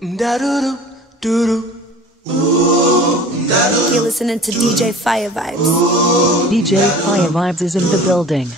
Mdaruru, duru. You're listening to DJ Fiyah Vibez. DJ Fiyah Vibez is in the building.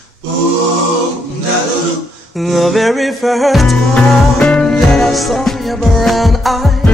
The very first time that I saw your brown eyes.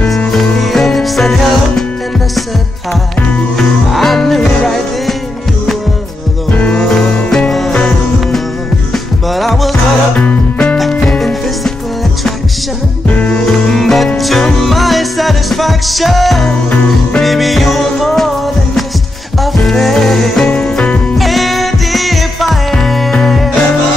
passion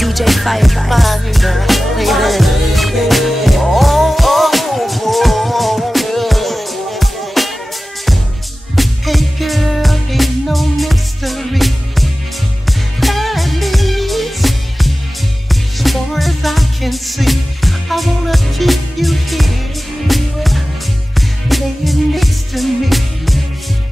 DJ Firefly.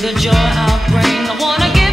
the joy I bring. I wanna give.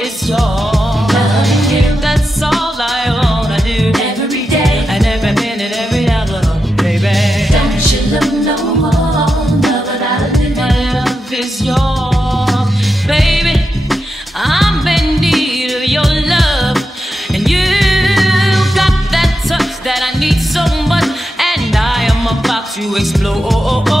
to explore. Oh, oh, oh.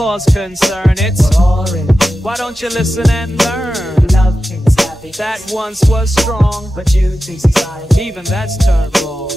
Cause concern. It's boring. Why don't you listen and learn? Love things happy. That once was strong, but you think society, even that's turned wrong.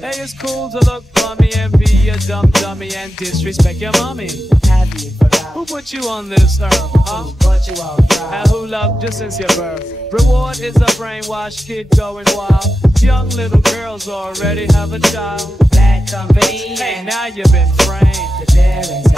Hey, it's cool to look bummy and be a dumb dummy and disrespect your mommy. Happy Who put you on this earth, huh? Put you on And who loved you since your birth? Reward is a brainwashed kid going wild. Young little girls already have a child. Bad company. Hey, now you've been framed. The parents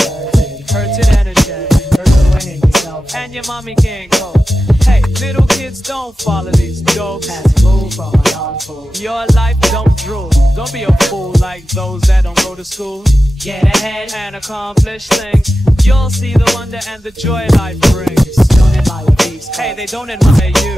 hurting, and yourself. And your mommy can't cope. Hey, little kids don't follow these jokes. That's move from a. Your life don't drool. Don't be a fool like those that don't go to school. Get ahead and accomplish things. You'll see the wonder and the joy life brings. Don't admire these. Hey, they don't admire you.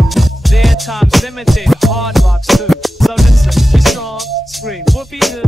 Their time's limited, hard rocks too. So listen, be strong, scream whoopee doo.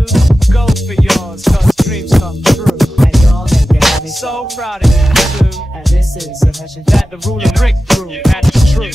Go for yours, cause dreams come true. And y'all it happy. So proud of you too. And this is a message that the ruler Rick threw, and it's true.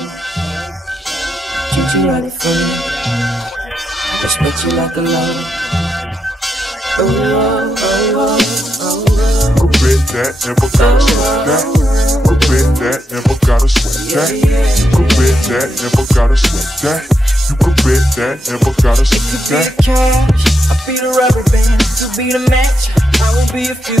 To be the match. I will be a few.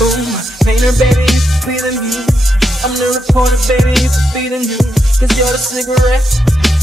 Boom, painter, baby, you be the muse. I'm the reporter, baby, you could be the news. Cause you're the cigarette,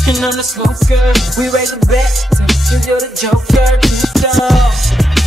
and I'm the smoker. We raise the bet, cause you're the joker. You dog,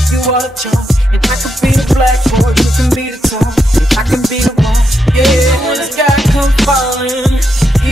you are the charm. And I could be the blackboard, you can be the top. I can be the one. Yeah, Even when the sky come falling,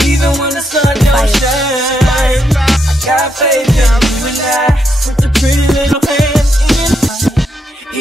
even when the sun don't shine. I got faith in you and I, with the pretty little hands in mine.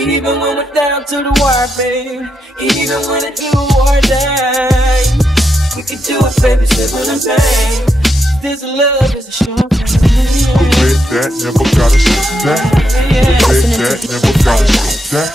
Even when we're down to the wire, babe. Even when it's a war day We can do it, baby, simple and pain This love is a sure thing The way that never gotta stop that. The way that never gotta stop that.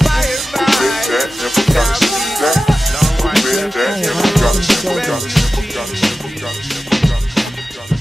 The way that never gotta that. That never gotta that. That never gotta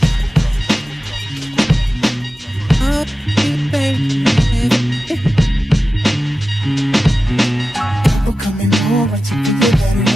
that. waiting for the.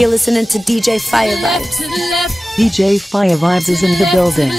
You're listening to DJ Fiyah Vibez. DJ Fiyah Vibez is in the building.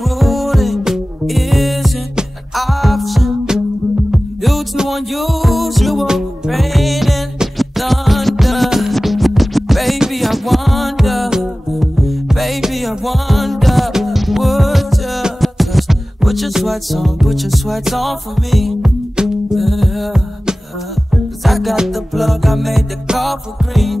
got the plug, I made the call for green.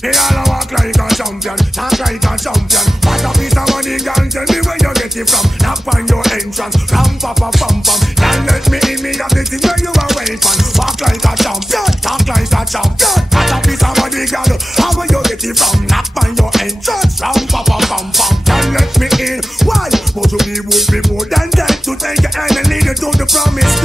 They all walk like a champion, talk like a champion. What a piece of money, girl, tell me where you get it from. Knock on your entrance, ram pa pa pam pam. Now let me in, me have the where you are waiting for. Walk like a champion, talk like a champion. What a piece of money, girl, how where you get it from? Knock on your entrance, ram pa pa pam pam. Now let me in, why? But you need would be more than that to take your hand and lead you to the promised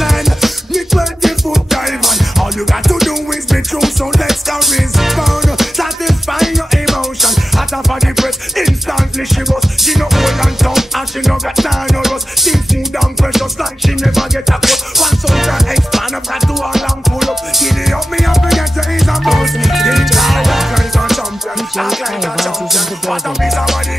land. Me twenty foot diamond. All you got to do is be true, so let's go respond. Satisfy your emotion. At a for the press, instantly she was. She no hold and dumb, and she no got time no us. Things food and precious like she never get a cut. One soldier expand up, got to all and pull up. Giddy up, me up again to his and boss. Giddy up, like a champion, like a champion. What a piece of money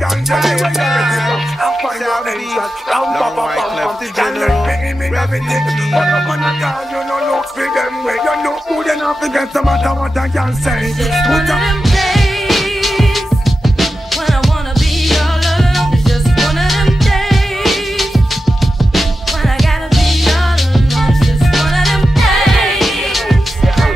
can tell you when you're ready. I'm fine, I'm in chat. Round, pop, pop, pop, pop. Can't let me in, me never think. What a man, I can't, you know. Ask for them where you look good not against no matter what I can say. Put up.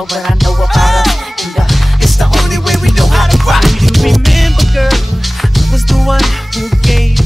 know, but I know about it, You know, it's the only way we know how to rock. You remember, girl, I was the one who gave.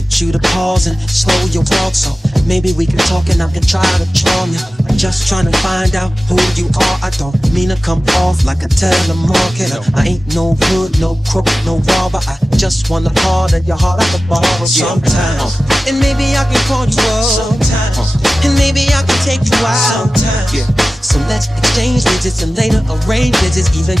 get you to pause and slow your walk so maybe we can talk and I can try to charm you. i just trying to find out who you are. I don't mean to come off like a telemarketer. I ain't no hood, no crook, no robber. I just wanna part of your heart at the bar sometimes. Uh. And maybe I can call you up sometimes. Uh. And maybe I can take you out sometimes. Yeah. So let's exchange digits and later arrange digits, either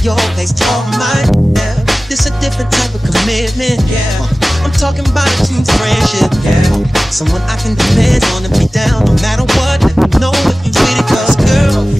your place or mine. Yeah. This a different type of commitment. Yeah. Uh. I'm talking about a true friendship. Yeah. Someone I can depend on and be down no matter what. Let me know if you with it, cause girl.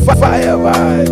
fire.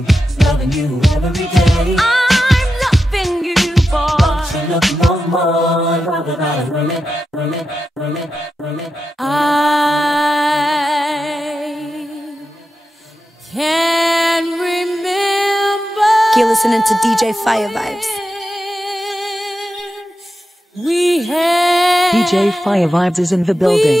Vibez is in the building.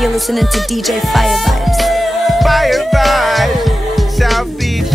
You're listening to DJ Fiyah Vibez. Fiyah Vibez, South Beach,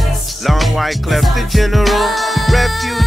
Long White the General, Refuge.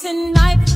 tonight.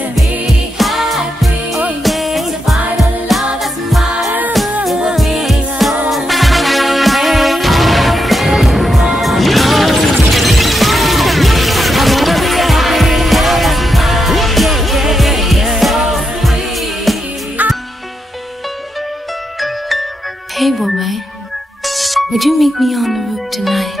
Would you meet me on the roof tonight?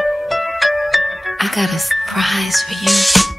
I got a surprise for you.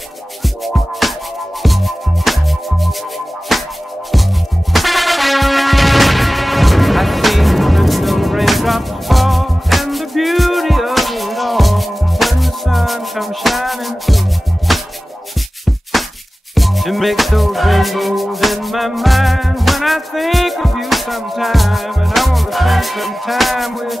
Sometime, and I want to spend some time with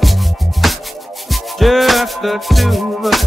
just the two of us.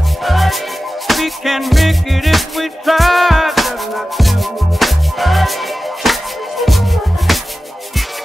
We can make it if we try, just the two of us.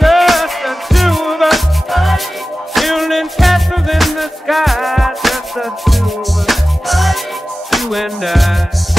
Just the two of us Building castles in the sky Just the two of us You and I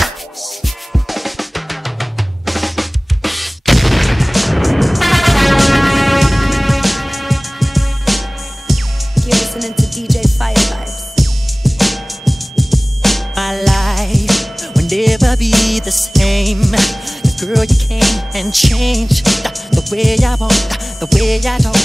same. The girl you came and changed the, way I walk, the way I talk.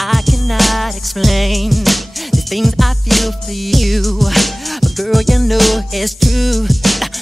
I cannot explain the things I feel for you. But girl, you know it's true.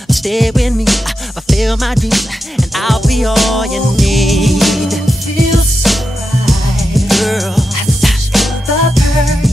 Stay with me, fulfill my dreams, and I'll be all you need. Feels so right, girl. The perfect